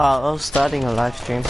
I was starting a live stream.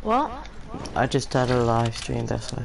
What? I just started a live stream, that's why.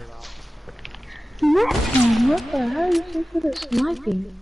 Nothing. What the hell? You so good at sniping.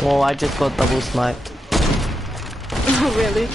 Whoa, I just got double sniped. really?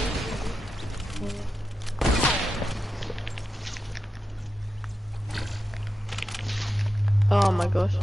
Oh my gosh.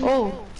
Oh.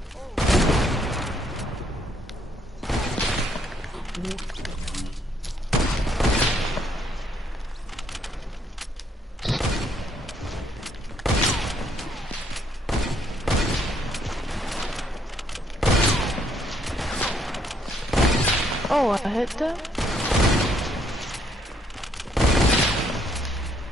Hit that.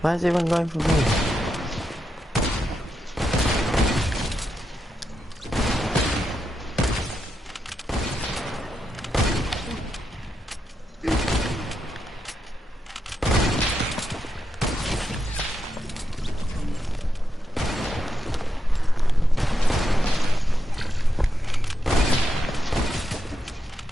Why is everyone going for me?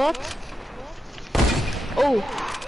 What? Oh.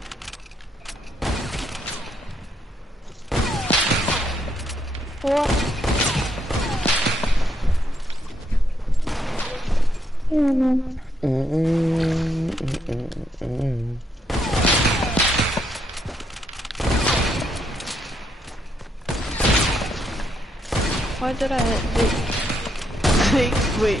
Why did I hit Zeke? Zeke, wait.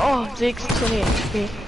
Oh, Zeke's 20 HP.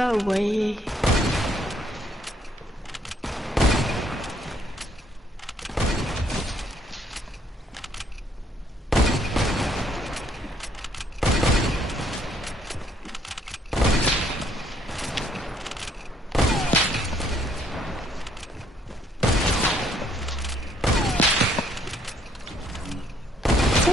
No way.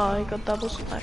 No, he got double snipe.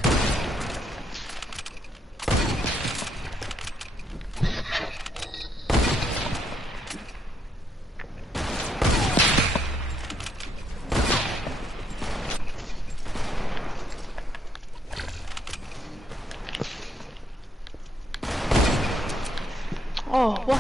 Oh, what?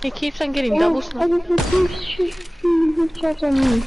He keeps on getting double I snipe. just refuse shoot shoot shots on me.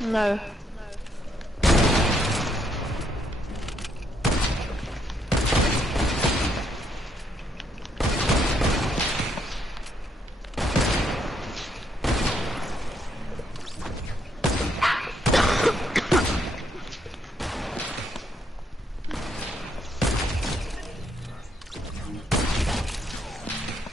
No.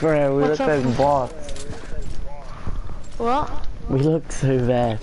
Bro, we What's look like bots. What? We look so bad.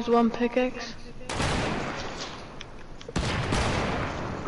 Oh, he's one pickaxe.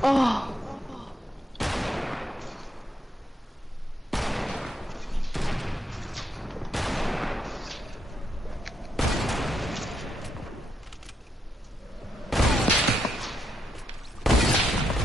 Oh.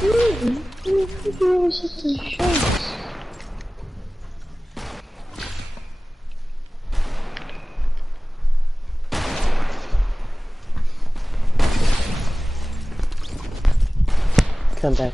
Ooh, ooh, ooh, was just in shots. Come back.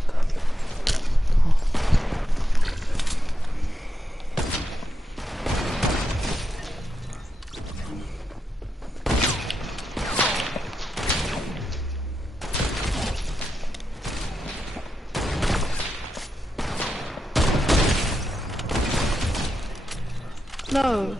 No.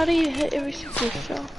How do, how do you hit every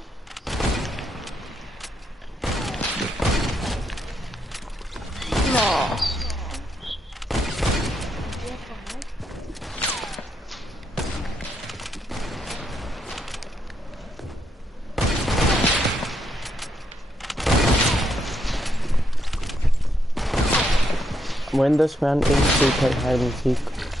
When this man is to hide and seek.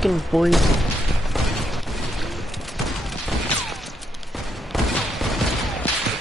Boys.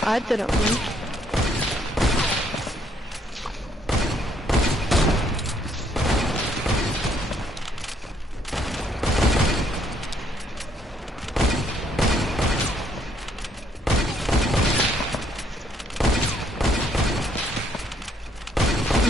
I didn't win.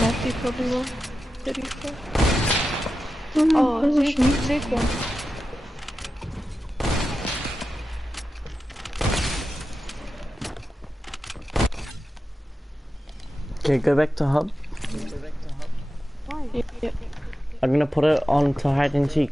Matthew probably won. 34. Oh, Zeke, Zeke won. Okay, go back to hub. I'm gonna put it on to hide and seek.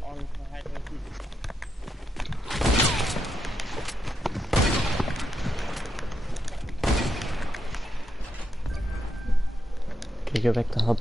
Okay, go back to hub.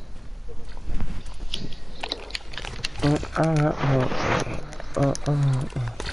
Uh, uh, uh,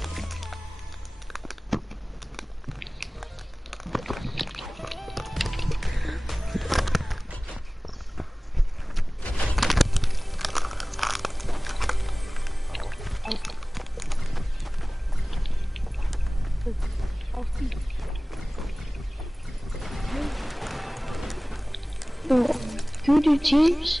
Who do teams?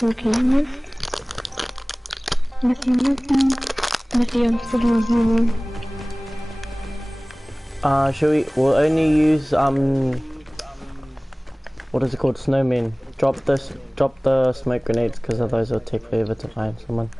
Okay, man. I'm still with. Uh, should we? We'll only use um. What is it called? Snowmen. Drop this. Drop the smoke grenades, because otherwise it'll take forever to find someone.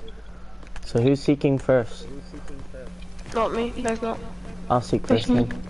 So who's seeking first? Not me, that's not. I'll seek first me. then.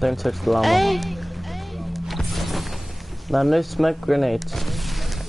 Don't touch the llama. Hey! No, no smoke grenades.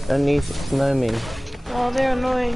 Only snowmen. Oh, they're annoying.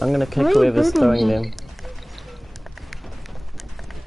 I'm gonna kick Why are you whoever's building throwing that? them.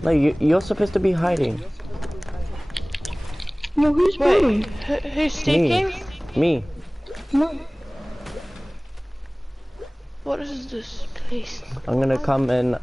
No, you, you're supposed to be hiding. No, who's Wait, building? who, who's seeking? Me. No. What is this place? I'm gonna come in.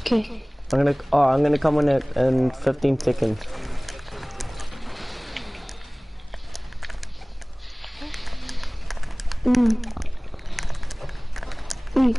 Okay. I'm gonna. Oh, I'm gonna come in it in 15 seconds. Mm. Mm.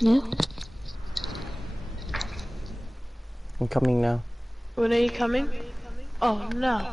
Yeah. I'm coming now. When are you coming? Oh, no.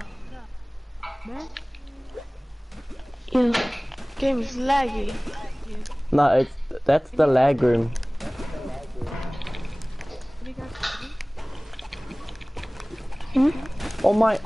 Yeah. is laggy. No, it's that's the lag room. Hmm? Oh my!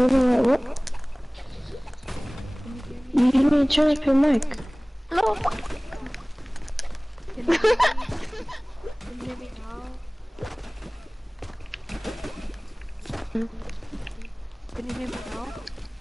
You're right, what? You need to turn up your mic. No.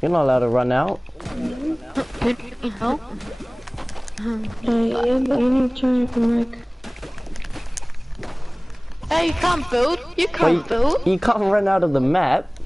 You're not allowed to run out. yeah, but you need to turn up your mic. Hey, you can't build. You can't Wait. build. You can't run out of the map.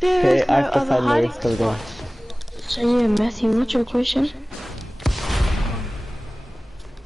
There's Okay, I have to find the hiding rest of them. spots. So yeah, Matthew, what's your question?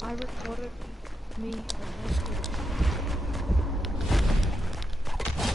I recorded me.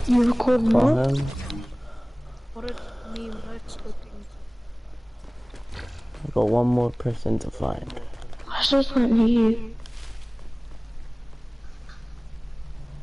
You record more? Recorded me when I. I've got one more person to find. I still can't you.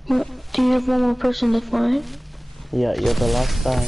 What? Do you have one more person to find? Yeah, you're the last guy.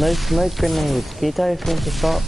No smoke grenades. Can you tell your friend to stop?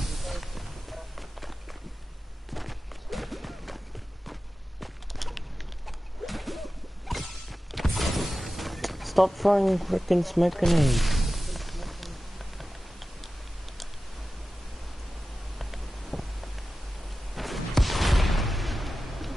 Stop throwing freaking smoke grenades.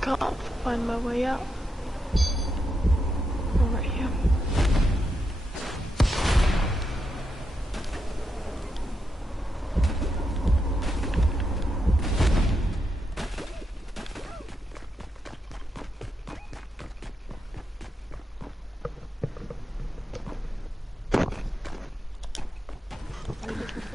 Can't find my way out. Oh, right here.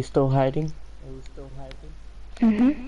Are you still hiding? Mm-hmm.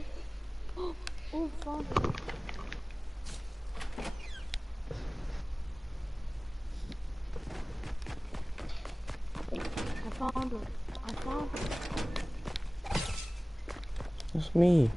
Oh, found it. I found it. I found it. It's me.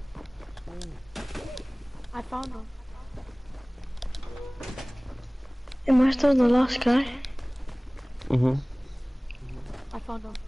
I found it. Am I still the last guy? Mm-hmm. I found it.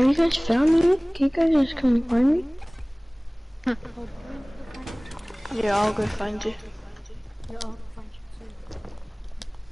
Have you guys found me? Can you guys just come find me? Yeah, I'll go find you. Yeah, I'll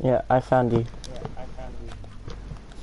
you. Yeah, I found you.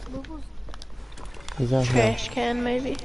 What was He's on here. Trash can, maybe?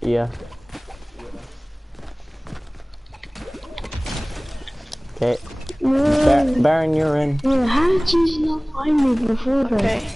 Yeah. Okay. Bar Baron, you're in. Yeah, how did you not find me before that? Okay.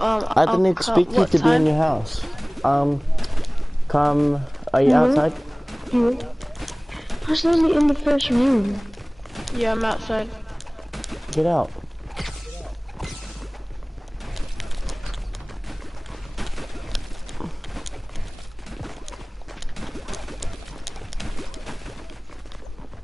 Um, I didn't come- expect you what to be in your house. Um, come. Are you Mhm. outside? Yeah. I was literally in the first room. Yeah, I'm outside. Get out.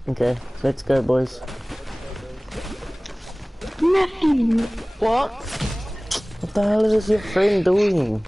Okay, let's go, boys. Matthew! What? What the hell is your friend doing?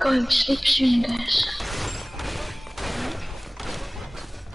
Going to sleep soon, guys.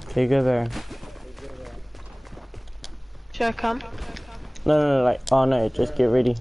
Okay, go there. Should I come? No, no, no, like, oh no, just get ready.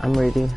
I'm ready.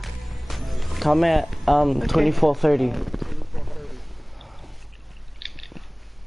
Come at um Okay. 24:30.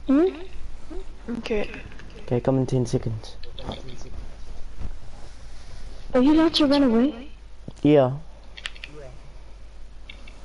Hmm? Okay. Okay, come in 10 seconds. Are you allowed to run away? Yeah,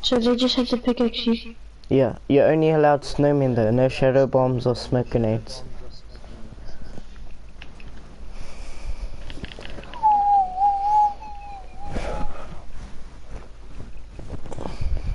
So they just have to pickaxe you? yeah. You're only allowed snowmen though, no shadow bombs or smoke grenades.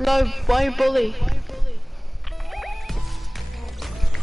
No, why bully?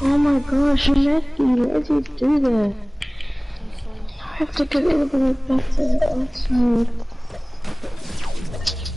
Oh my gosh, Matthew, why did you do that? I have to get oh, it back to the outside.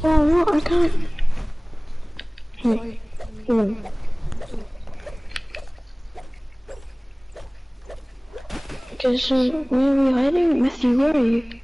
Oh no, I can't. Wait, wait. Okay, so where are we hiding? Matthew, where are you?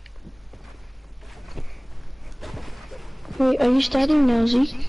Wait, are you starting now, Zeke?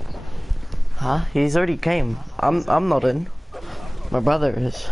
Huh? He's already came. I'm I'm not in. My brother is.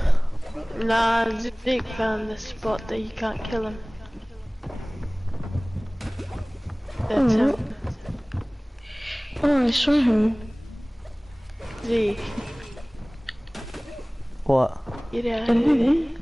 Nah, Zeke found the spot that you can't kill him. That's Oh, him. oh, I saw him. Zeke, What? get out Am of I here. in?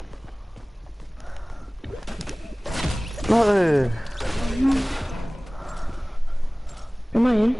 No. Am I in?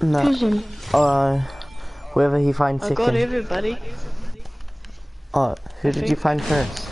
No. Who's in? Uh, whoever he finds I got everybody. Oh, who did you find first?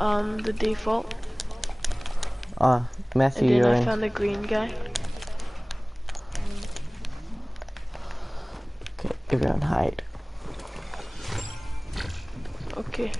Um, the default. Ah, Matthew, And then I in. found a green guy. Okay, everyone hide. Okay.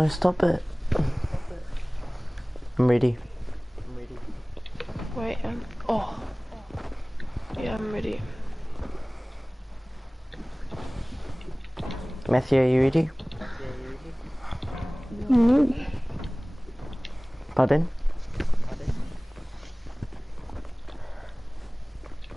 No, stop it. I'm ready. I'm ready. Wait, um, oh. Yeah, I'm ready. Matthew, are you ready? No. Pardon?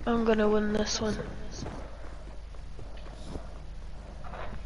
I'm gonna win this one.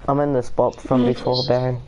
I'm in the spot from before, Baron.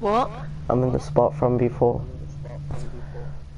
What? I'm in the spot from before.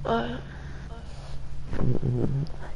Uh,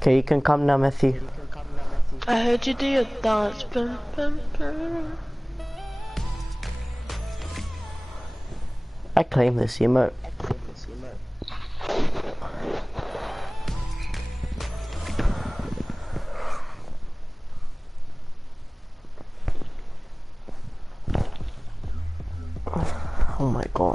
Okay, you can come now, Matthew. I heard you do your dance. Bum, bum, bum. I claim this emote.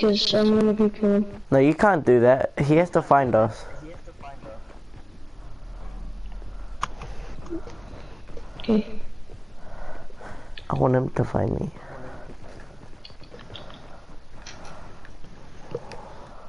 because I'm gonna be. No, you can't do that. He has to find us. Okay. I want him to find me.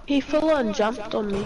He fell and jumped on me.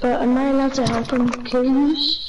But am I allowed to help him kill you?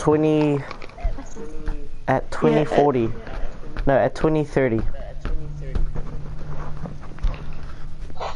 20, at 2040, no, at 2030.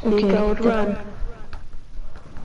Okay, gold then- run.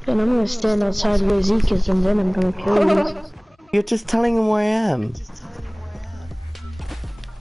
Then I'm gonna stand outside where Zeke is and then I'm gonna kill you. You're just telling him where I am.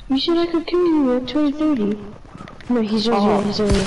you said I could kill you at 2030. No, he's over Oh. here, he's over here.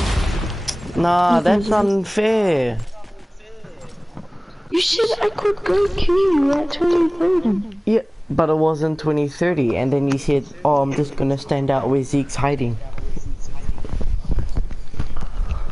Nah, that's unfair. You said I could go kill you at 2030. Yeah, but it wasn't 2030, and then you said, oh, I'm just gonna stand out where Zeke's hiding.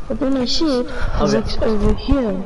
But then I said, Okay. Zeke's over here.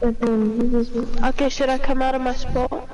But then he was Okay, should I come out of my spot?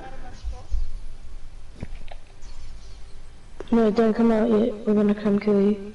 No, don't come out yet. We're gonna come kill you.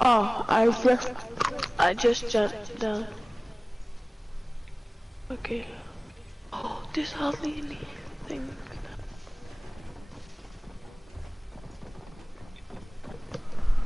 Oh, I ripped. I just jumped down. Okay. Oh, there's hardly anything.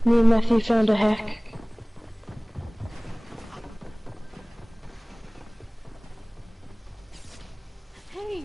Me and Matthew found a hack. Hey!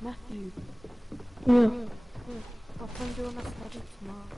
Matthew, Yeah, what time do you want to study tomorrow?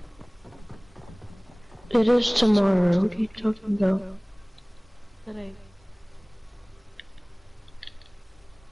It is tomorrow. What are you talking about? Today.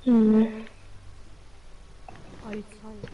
Hmm. Are you tired?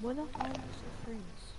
When I find some friends,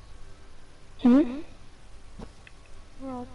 Hmm? Rod,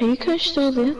Are you guys still there?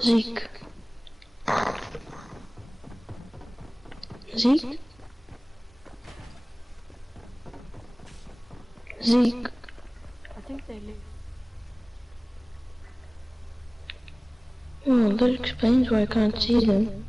Zeke. Zeke? Zeke. I think they live. Oh, hmm, that explains why I can't see them.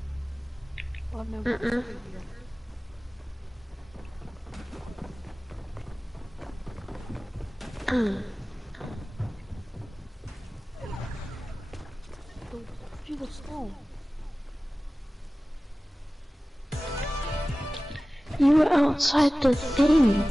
Outside the thing.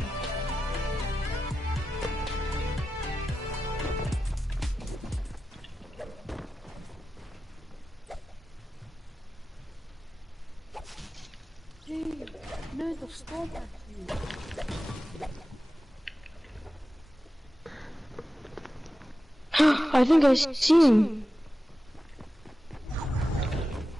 I think I see him.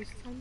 Matthew, can FaceTime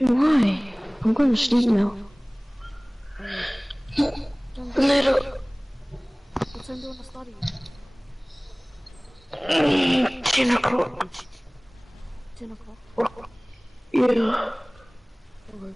me? Why? I'm going to sleep now. Little. What time do you want to study? 10 o'clock. 10 o'clock? Yeah. Okay.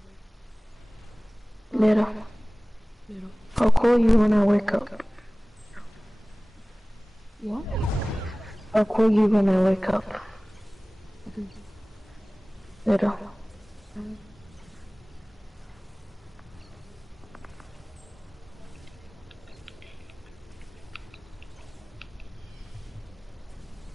Later. Later. I'll call you when I wake up. What? I'll call you when I wake up. Okay.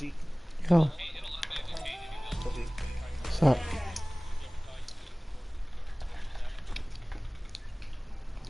Yo. What's up?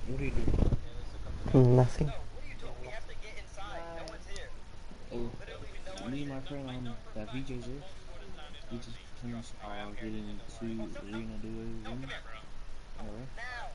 What do you do? Nothing. Oh, me and my friend um that VJ's there. We just finished uh, getting two arena duos in. Alright.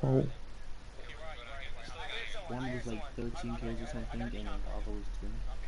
Oh, One was like 13 kills or something, and the other was 10.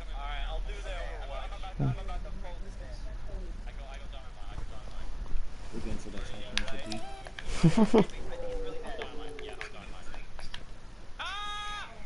We're going for that second for D.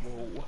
Whoa.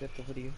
Wanna, you know,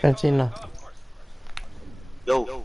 Francina. Yo.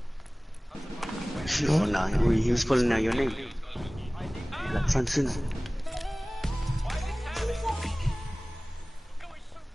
Oh, nah, he, he was calling out your name.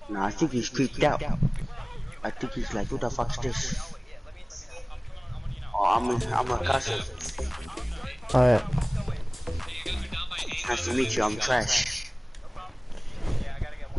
Nah, I think he's creeped out. I think he's like, who the fuck's this? Oh, I'm a, I'm a cousin. Alright. Nice to meet you, I'm Trash.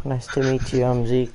Nice to meet you, I'm Zeke.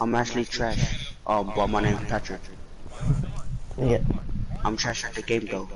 I'm actually Trash. Oh, but my name's Patrick. Yeah. I'm Trash at the game though.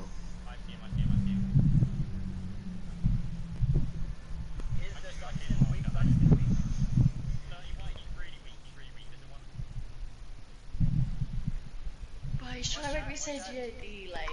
But he's trying to make me say GID, like.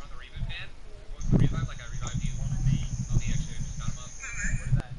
on the reboot man. What's the revive? Like I revived you. Oh, he actually just got him up. What is that?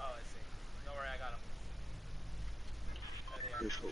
Oh, I see. Don't worry, I got him. There they are. Let's go.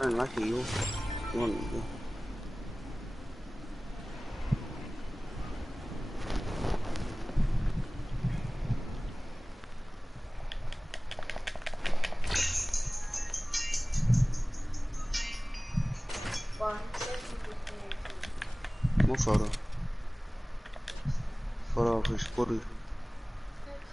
Turn it, you. You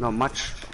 not much.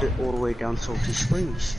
Looked it all the way down Salty Springs.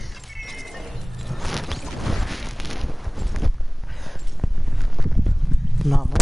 Not much.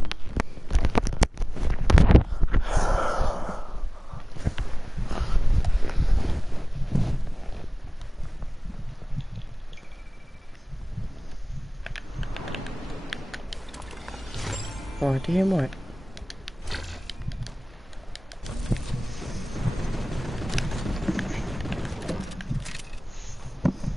Oh, damn what?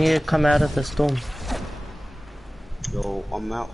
Need to come out of the storm Yo, I'm out.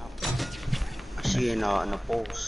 I see you in, uh, in the post.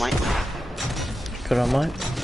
Mate? good on mate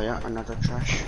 Oh yeah, another trash.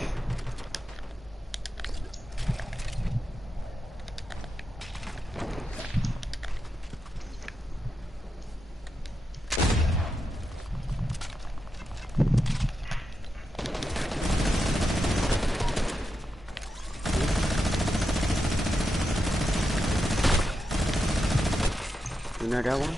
You know that one?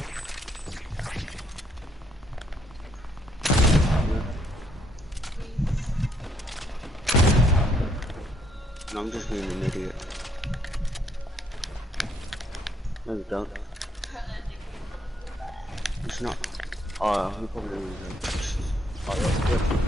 Oh.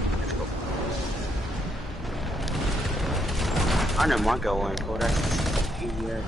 I know my girl won't. That's easy as.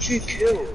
She killed.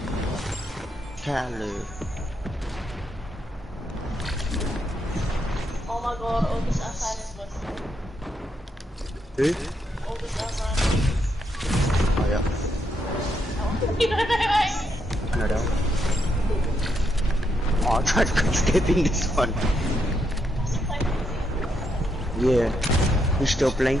Still playing?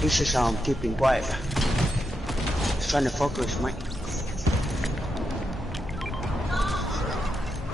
This is how I'm keeping quiet. Just trying to focus, mate.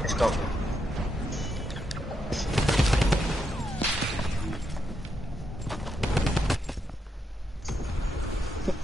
Let's go.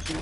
Tashi?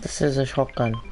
This is a shotgun.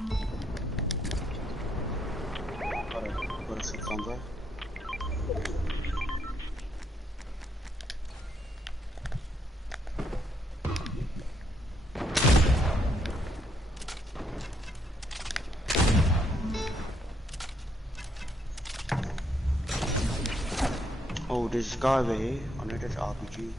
Know there's RPG.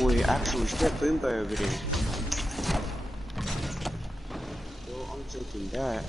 Wait, actually, step Boomba over there. Well, I'm thinking that.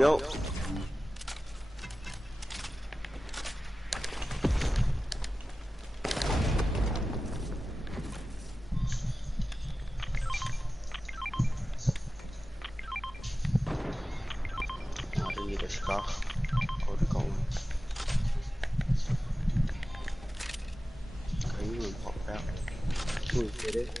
Get it?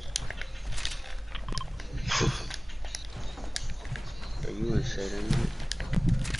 Are you in say that?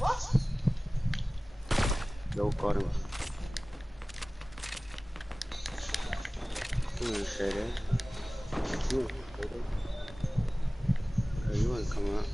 What? Yo, got him. You ain't say that. You ain't say that. Hey, you ain't come out.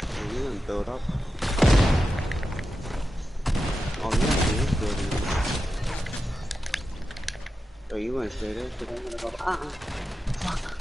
Hey, you ain't build up. Oh, yeah, you ain't building up. Hey, you ain't say that. Cause I'm gonna go, uh-uh. Fuck.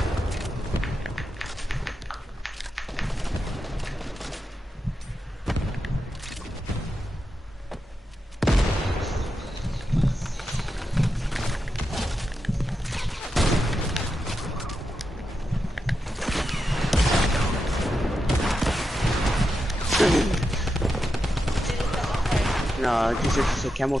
This is just a camel.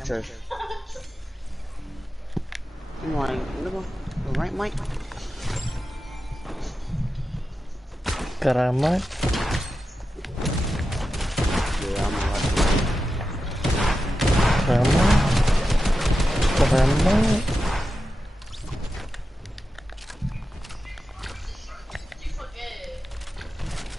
I'm like, look, right, Mike? Keramat. Yeah, I'm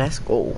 Let's go.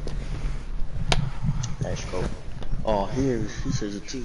Let's go. Oh, here, he says it too.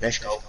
Let's go.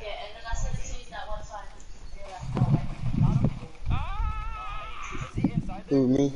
Yeah, and then I said it to you that one time. Yeah. Who, me?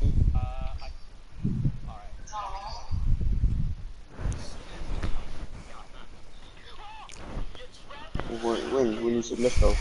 When, when, you said let's. I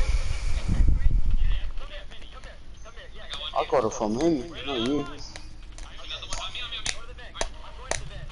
got it from him, not you.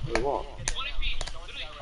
Wait, what?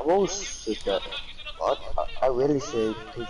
I've always said that. But I, I really say because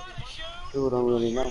people don't really know.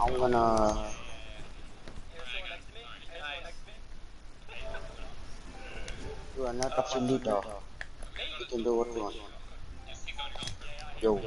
I'm gonna. Absoluta. You can do what you want. Yo.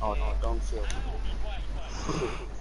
Oh no, don't feel.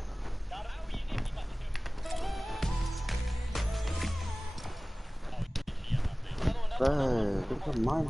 Bro, look at my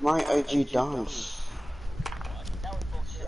my IG dance.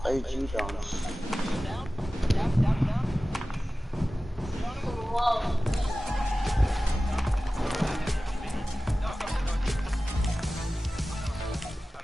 IG dance.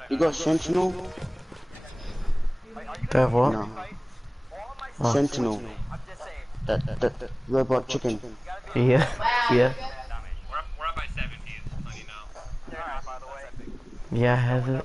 You got Sentinel? Bear what? No. Oh. Sentinel. That, that, that robot chicken. Yeah, yeah. Yeah, Have it?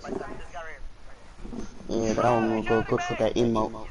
Yeah, that one will go good for that emote.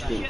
PHP.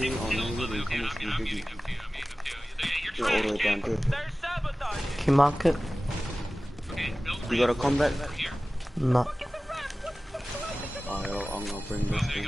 you're all the way down. Can mark it? You got a combat? No. Alright, I'm gonna bring this thing.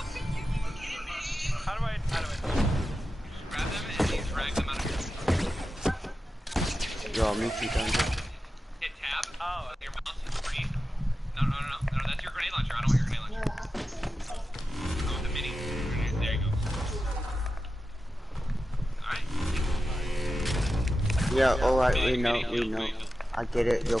Get it, you'll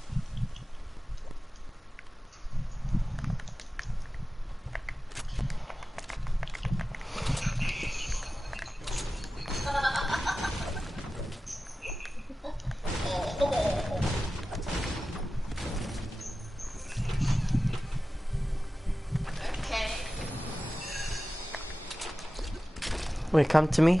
Wait, come to me.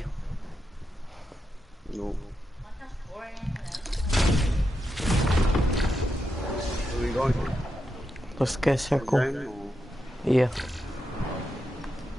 No. Where are we going? Let's get a circle. Down Yeah.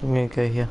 I'm gonna go here.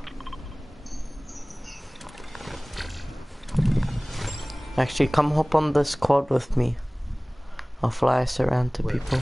Actually, come hop on this quad with me. I'll fly us around to Where? people.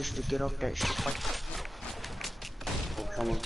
Just to get off that shit. Oh, come on.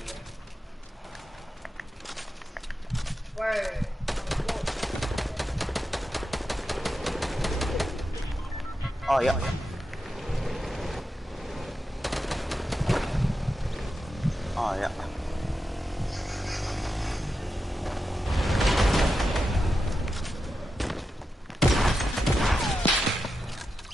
Word. Oh, yeah. Oh, yeah.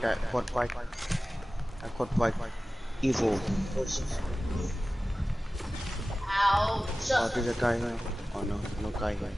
I that quad fight. That quad fight. Evil. Oh, there's a guy here. Oh no, no guy here.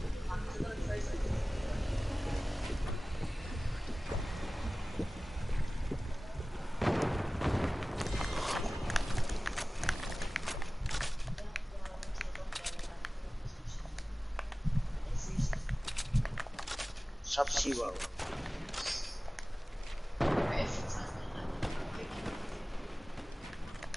Sub-Zero.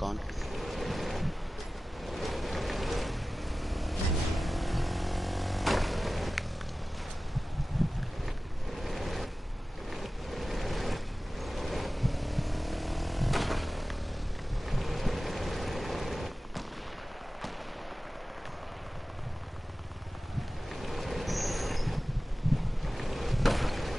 Oh yeah, he's gone.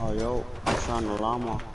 Oh yo, I found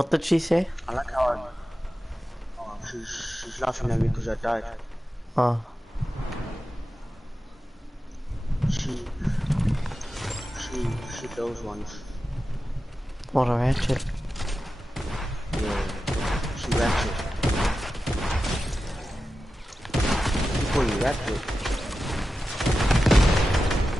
What did she say? I like how I, oh, she's, she's laughing at me because I died. Oh, She, she, she those ones. what a ratchet. Yeah, she ratchet. People you ratchet.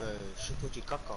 Uh, she put you caca.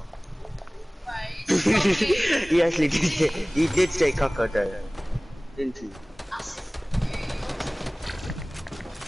he actually did did say caca there, didn't he?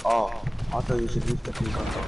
Oh, I thought you should use the caca.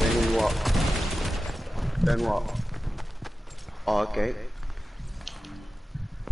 Then what? Then what? Oh, okay.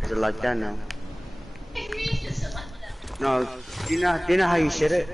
Is it like that now? No, do you know, do you know how you said it?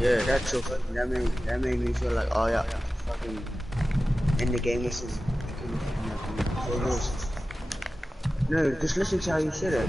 Yeah, that's so funny. That made, that made me feel like, oh yeah, fucking in the game with some No, just listen to how you said it.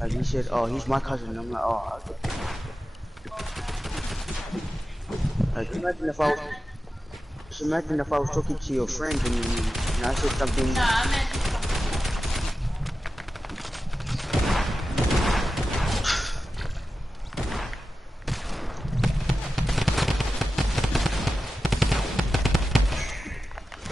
Like you said, oh, he's my cousin. I'm like, oh. Like imagine if I was, just imagine if I was talking to your friend and, and I said something.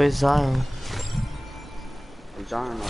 Where's Zion? John,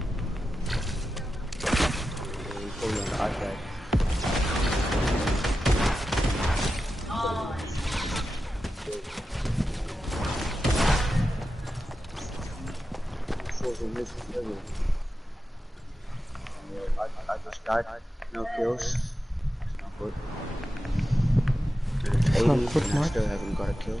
80 mark. I still haven't got a kill.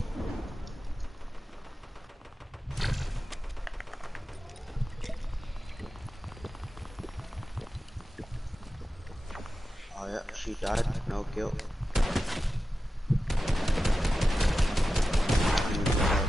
Oh yeah, she died. No kill.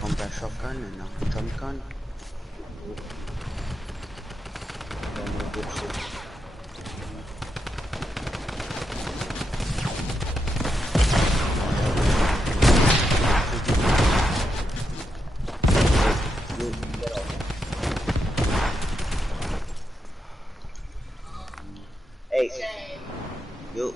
Combat shotgun and a drum gun.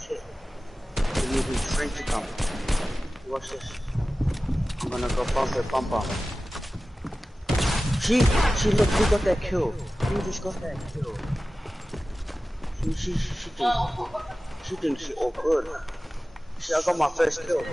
Shit. You need his friend to come. Watch this. I'm gonna go bump it, bump bump. She, she look, who got that kill? Who just got that kill? She, she, she, she think, she thinks she all good. See, I got my first kill. Hey,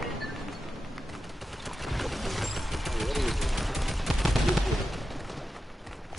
what are you doing?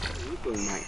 What are you doing, mate?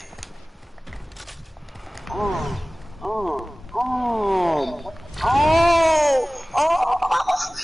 Oh, oh, oh, oh, oh.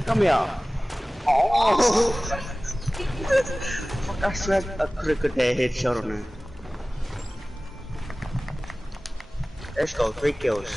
Come here. Oh. Fuck, I swear have got that headshot on her. Let's go, three kills.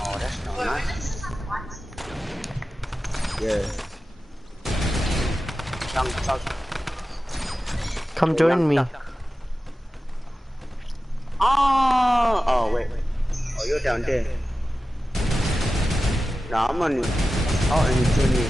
Oh, that's not nice. Yeah. Chunk, chunk. Come join me. Ah! Oh, oh wait. Oh, you're down there. Nah, I'm on out oh, in Jimmy.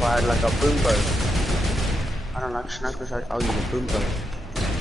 Fire like a boom bow. I don't like snipers, I- I'll use a boom bow.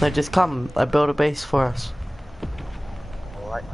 No, just come. I build a base for us. Alright.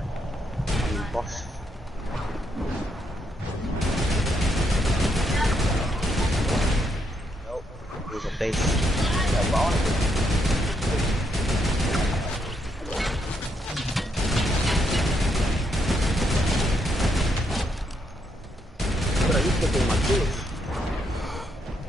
I mean, boss. Nope. There's a base.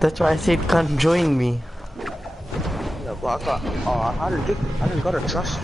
That's why I said come join me. Yeah, but I got. Oh, I didn't. I didn't got a trust.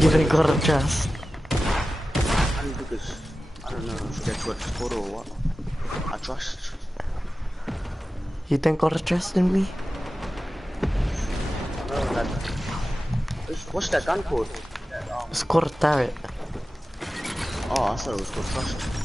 You didn't got a trust. I didn't because. I don't know if that's what called or what. I trust. You didn't got a trust in me? That. What's, that gun called? It's called a turret. Oh, I thought it was called trust.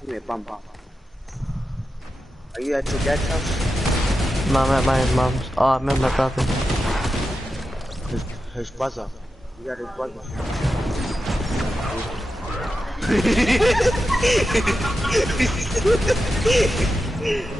Give me a bump bump. Are you at your dad's house? No, I'm at my mom's. Oh, I'm at my brother. His, his brother. You got his brother.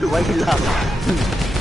Why you laugh?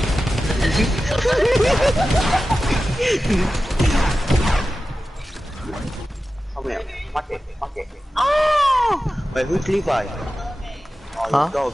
Come here. Mark it. Mark it. Oh! Wait, who's Levi? Oh, Huh? dog.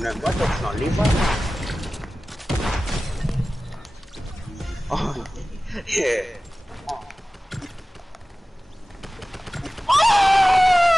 No, my dog's not Levi. Oh, yeah. Oh!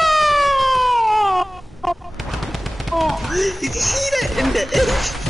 Did you see that in the edge?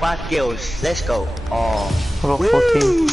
Five kills. Let's go. Oh. I 14.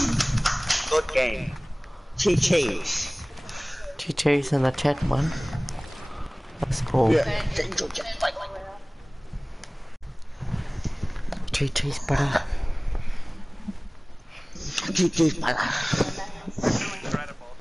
Good game. Chi Chase. TJ's in the chat, man. Let's go. Fight. TJ's better. Chi Chase. Pala. Incredible.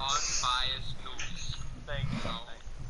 Unbiased news. Thank you.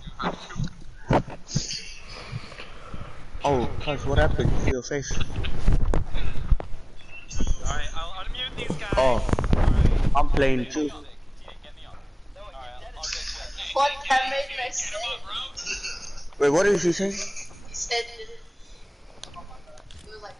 You have to. What happened to your face? Alright, I'll unmute these guys. Oh, I'm playing too. Get me on. I'll you. What that made me say? Wait, what did she say? He said it was like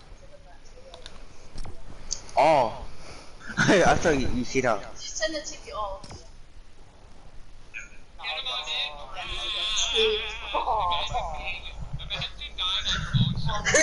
Oh. I thought you, you see that. send the ticket off.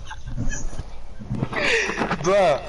Bruh,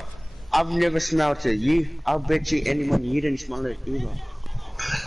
I've never smelled it. You, I'll bet you any money you didn't smell it either.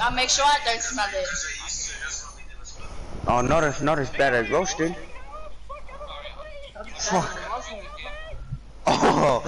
I'll make sure I don't smell it. Oh, not as not as bad as roasted. Fuck. Oh,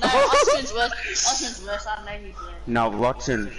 No, Austin's worse. Austin's worse. I know he's worse. no, Watson.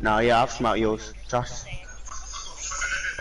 No, yeah, I've smelled yours. Trust.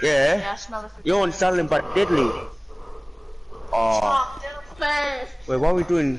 Yeah, Yeah, I smell it. you're on silent but deadly. Oh, wait, what are we doing?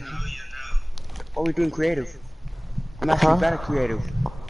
What are we doing creative? I'm actually Huh? better creative.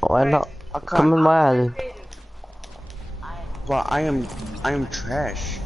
Why not? I can't. Come in my alley. Well, I am, I am trash.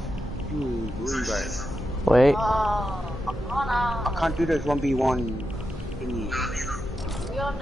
Green bag. Wait. Oh, I can't do this 1v1 thingy. We all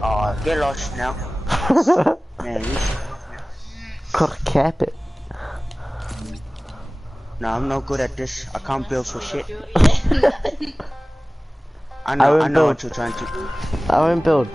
Oh, get lost now. Man, cap it. No, I'm not good at this. I can't build for shit. Do it yet. I know, will I know build. what you're trying to do. I won't build.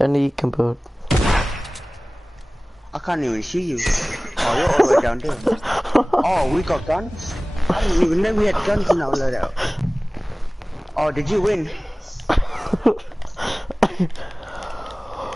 Only you can build. I can't even see you. Oh, you're all the way down there. Oh, we got guns? I didn't even know we had guns in our loadout. Oh, did you win?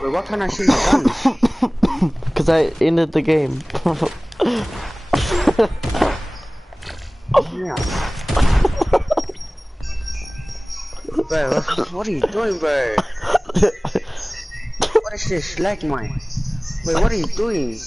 Wait, what can I see my guns? Cause I ended the game. Yeah. bro, what, what are you doing, bro? What is this? Lag mine. Wait, what are you doing?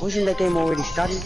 Wasn't the game already started?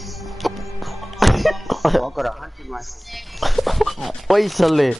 I got a hunting rifle. Wait, Sully.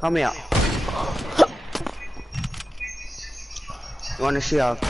Come here. You wanna see how? And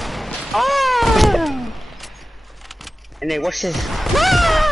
ah! then what's this? Ah!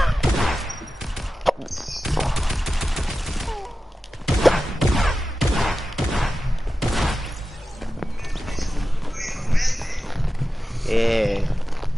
Yeah,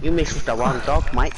you with the wrong dog, mate.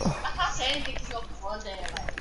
I can't say anything because you're one day away.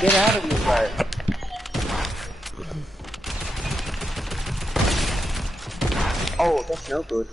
Get out of here, bro. Oh, that's no good.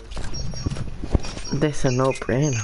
This a no-brainer.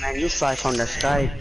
Man, you fly from the sky.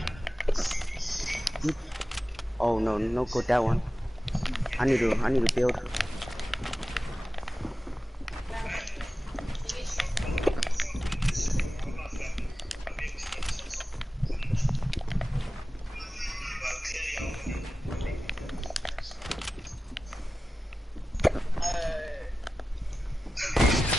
Oh no, no good that one. I need to, I need to build.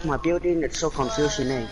Hey, like my building? It's so confusing, eh?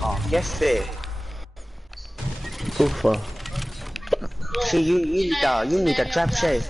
oh, yes, it. Ufa. See, you, you need a, you need the trap safe.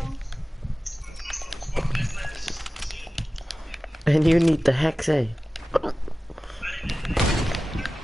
And you need the hex, eh?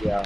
Yeah.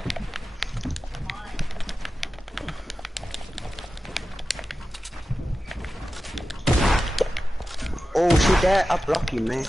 Oh, see that? I block you, man.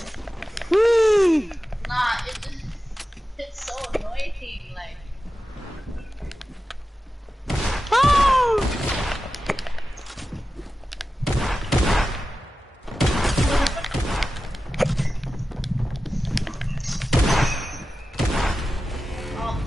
Nah, it just, it's so annoying, like. Oh,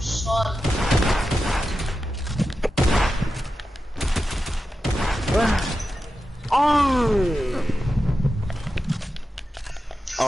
shit. Oh.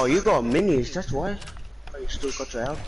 Oh, you got minis, that's why. Oh, you still got your health.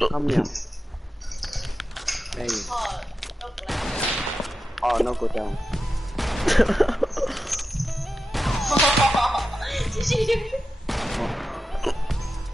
Come here. Hey. Oh, don't. Oh, no, go down. Did you hear me?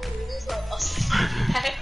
There's no us back.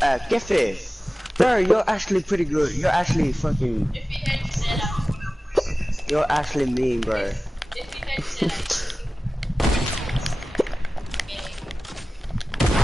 Uh, Giffy. Bro, you're actually pretty good. You're actually fucking. If you had said that, You're actually mean, bro. if you had said that,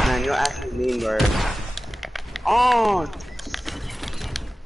Man, you're actually mean, bro. Oh.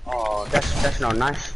Oh, that's that's not nice.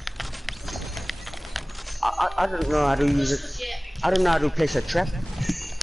I, I I don't know how to use it. I don't know how to place a trap.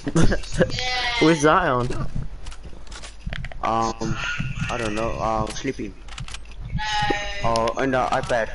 With Zion. Um, I don't know. Um, sleeping. Oh, on the iPad.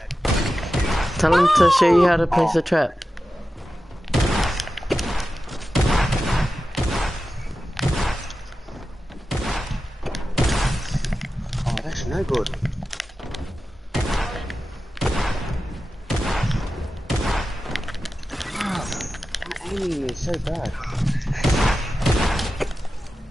Tell him to show you how to place a trap. Oh, that's no good. My aiming is so bad.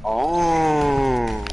Oh.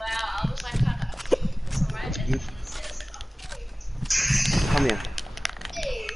wow, I was like kind of surprised that You- he says Come here. Hey.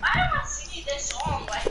Why am I singing this song? Like,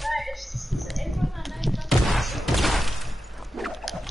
Guys, is everyone on that?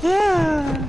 Yeah.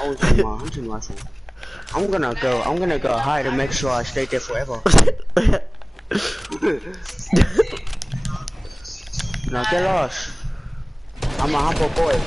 Oh on my hunting rifle. I'm gonna go. I'm gonna go hide and make sure I stay there forever. now get lost. I'm a humble boy.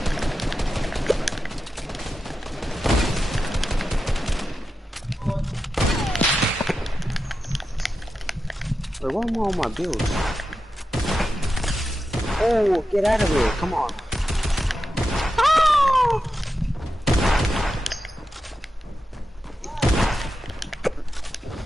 Wait, what am I on my bills? Oh, get out of here! Come on.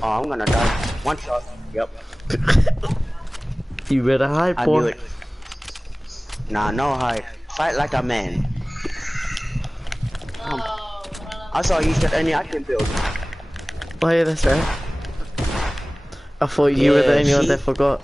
Oh, I'm gonna die. One shot. Yep. You better hide, I knew boy. it. Nah, no hide. Fight like a man. Oh, I saw you said any I can build. Oh yeah, that's right. I thought you were the only one that forgot.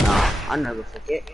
Nah, I never forget.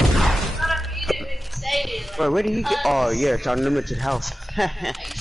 it's not easy when you say it. Like, Wait, where did you get? Oh, yeah, it's unlimited health.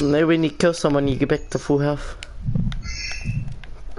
you when you kill someone, you get back to full health.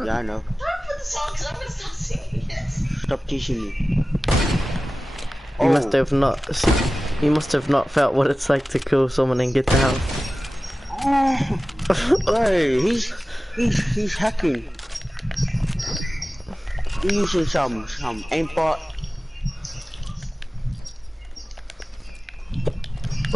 yeah, I know. Don't put the song because I'm gonna stop teaching me. You Oh. must have not. You must have not felt what it's like to kill someone and get the health. Hey, he's he's he's hacking. He's using some some aimbot.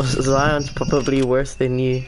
Zion's probably worse than you.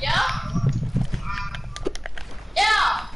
Yeah? Yeah!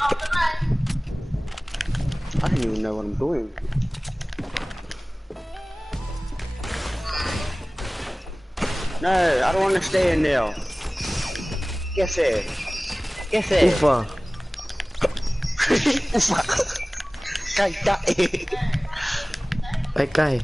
Oh, goodbye. I don't even know what I'm doing. No, I don't want to stay in there. ¿Qué hace? ¿Qué hace? Ufa. Ufa. Cállate. Hey guy.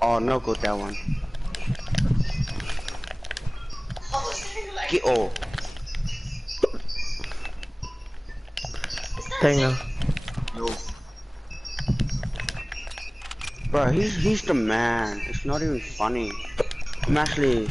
Oh, no good that one. Get all. Tenga. Bro, he's he's the man. It's not even funny. I'm actually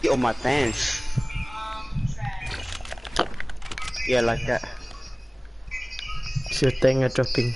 get on my pants. Yeah, like that. It's your Tenga dropping.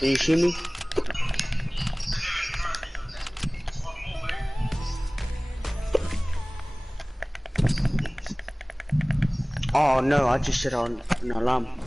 Can you see me? Oh no, I just set on an alarm.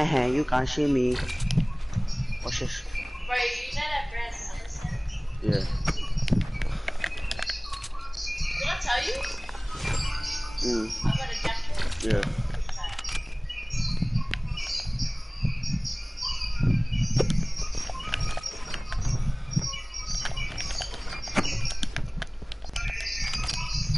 You can't see me.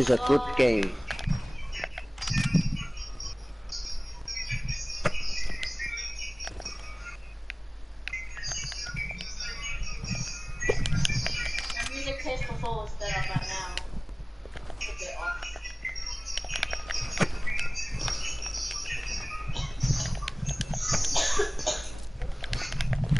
Is a good game. The music plays before was better, but now it's a off.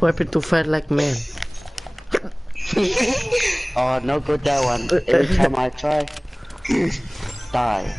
Weapon to fight like man. Oh, no good that one. Every time I try, die.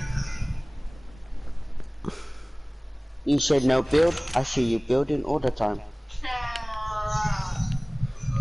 You said no build. I see you building all the time.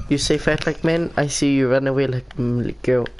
You say fight like man, I see you run away like mm, like girl.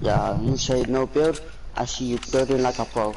Yeah, you say no build. I see you building like a pro.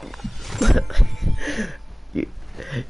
you,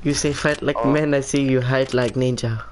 you say fight like Oh. man, I see you hide like ninja.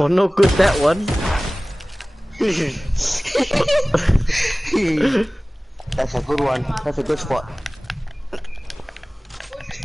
Oh no good that one. That's a good one. That's a good spot. Which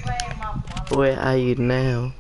way, my mom? Where are you now?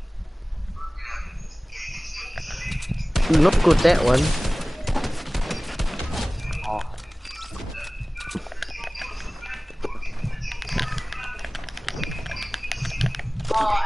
Not good that one. Oh.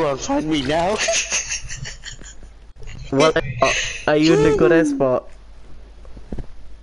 You wanna find me now? What are you in the good spot?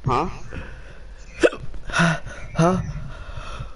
huh? Huh?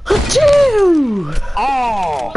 Achoo! Oh!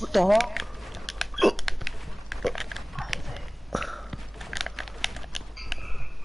what the hell?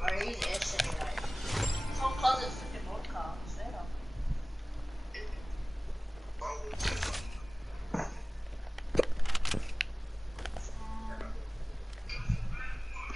Or he's insane, like. Someone calls it freaking vodka. Straight up.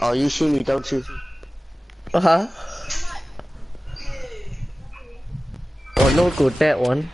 Oh, you see me, don't you? Uh huh. Oh no good that one.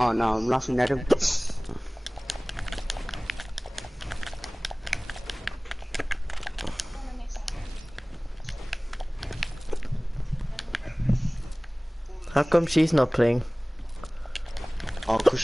Oh no, I'm laughing at him. How come she's not playing?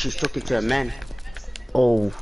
She's talking to a man. Oh,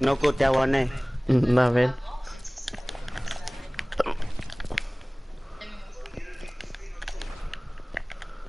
No good that one, eh? nah man.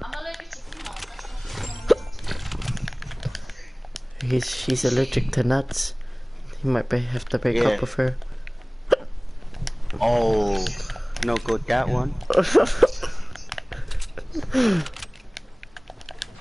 I'm allergic to peanuts. That's He's she's allergic to nuts. He might be, have to break Yeah. up with her. Oh, no good that one.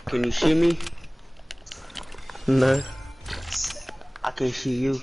Can you see me? No. I can see you.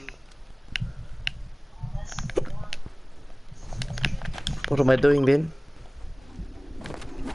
What am I doing then?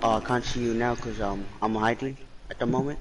Oh, I can't see you now cause um, I'm hiding at the moment.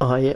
Oh yeah.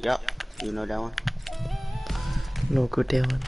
Yep, you know that one. No good that one.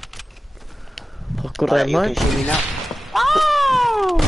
How good Alright, am you I? can see me now. Oh!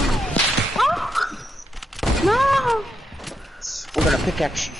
No! I'm gonna pickaxe you.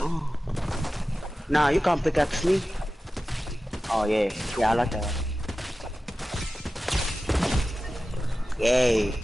Oh. Nah, you can't pickaxe me. Oh yeah, yeah, I like that. Yay!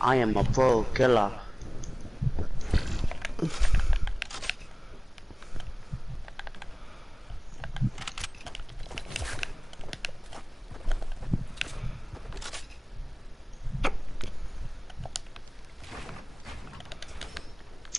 I am a pro killer.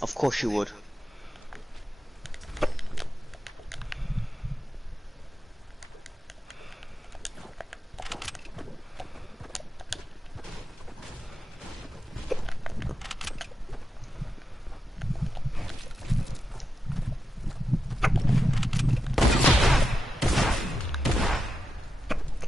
Of course you would.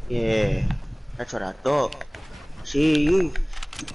Yeah, that's what I thought. See, you,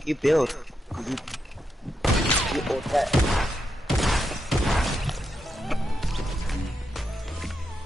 you build, you, you all that.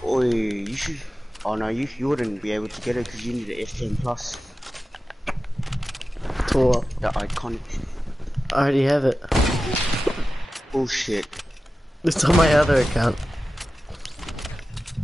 Oi, you should. Oh no, you you wouldn't be able to get it because you need the S10 Plus, So what? the iKONIK. I already have it. Bullshit. It's on my other account.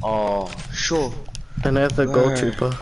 Oh, sure. And I have the Ghoul Trooper.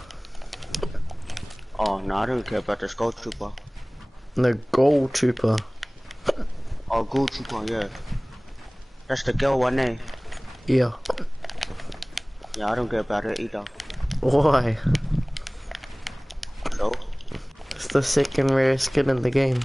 No, I don't care about the Skull Trooper. The Ghoul Trooper. Oh, Ghoul Trooper, yeah. That's the girl one, eh? Yeah. Yeah, I don't care about it either. Why? No. It's the second rarest skin in the game.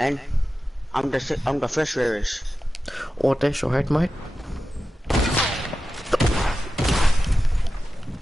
and I'm the I'm the first rarest. Oh, that's alright, mate.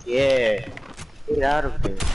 Yeah. Get out of there.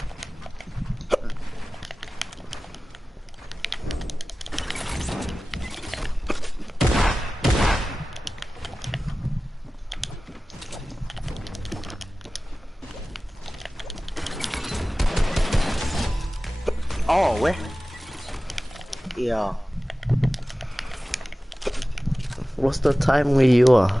The time where you are?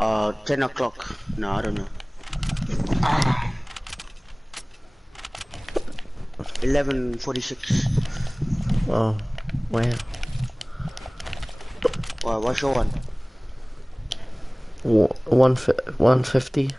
Uh, 10 o'clock. No, I don't know. Eleven forty-six. Oh, wow. Well, what's your one? One 150.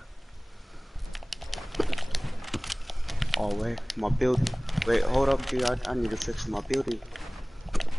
Oh, wait, my build. Wait, hold up, dude. I, I need to fix my building.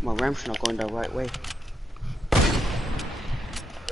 My ramp's not going the right way.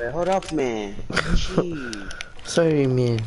Wait, hold up, man. Sorry, man.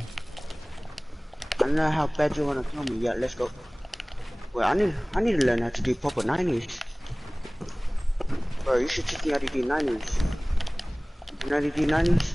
I know how bad you wanna kill me. Yeah, let's go. Wait, I need, I need to learn how to do proper 90s. Bro, you should teach me how to do 90s. You know how to do 90s?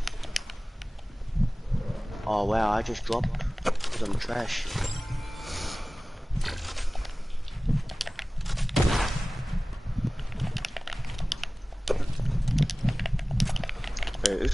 Oh wow, I just dropped. Cause I'm trash.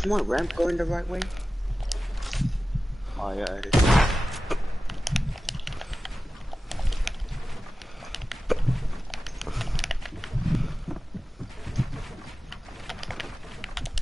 Wait, is my ramp going the right way? Oh yeah, it is.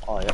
Oh yeah.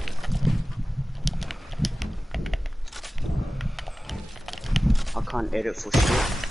I can't edit for shit.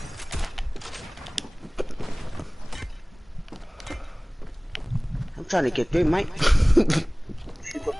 I'm trying to get through, mate.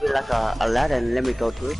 Be like a, a ladder and let me go through.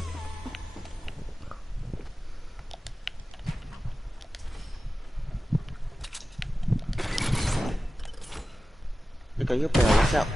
Nigga, you better watch out.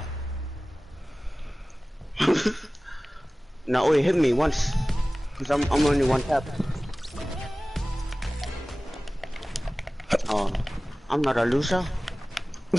now, oh, it hit me once. Cause I'm, I'm only one tap. Oh, I'm not a loser.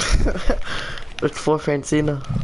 It's for Francina.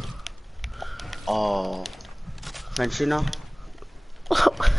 Oh, Francina.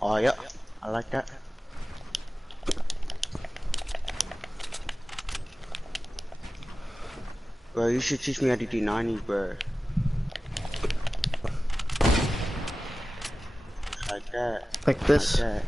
Oh yeah, I like that. Bro, you should teach me how to do 90s, bro. Like that. Like this. Like that.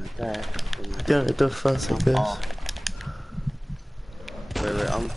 Like that. and like Yeah, do it fast like this.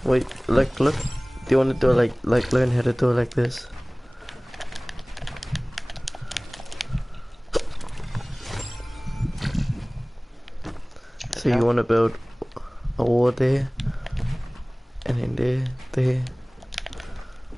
Oh. Wait, look, look. Do you want to do it like, like, learn how to do it like this? So you want to build a wall there, and then there, there.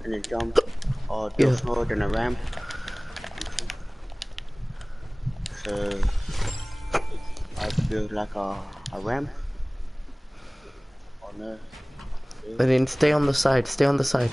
and then jump. Or do Yeah. floor, then a ramp. So, I build like a, a ramp. Oh, On the, And then stay on the side, stay on the side.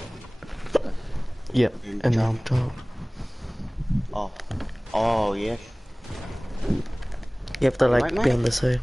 Yep, And now I'm jump. oh, oh yes. You have to like Right, be mate? on the side.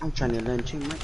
I'm trying to learn too, mate.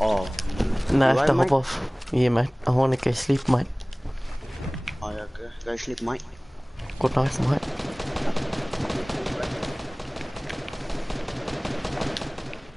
Oh, Nah, I have to hop off. Yeah, mate. I want to go sleep, mate. oh yeah, go, go sleep, mate. Good night, mate.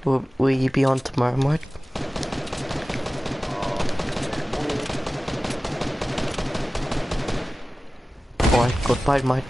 Will, will you be on tomorrow, mate? Alright, goodbye, mate.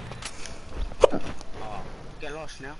Get lost now.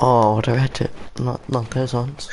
Oh, what a ratchet. Not, not those ones.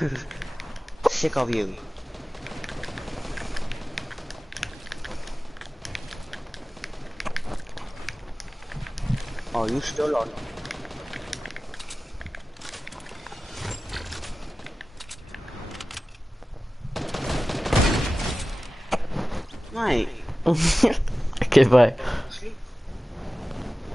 Sick of you. Oh, you still on? Mate, okay, bye.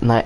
Night.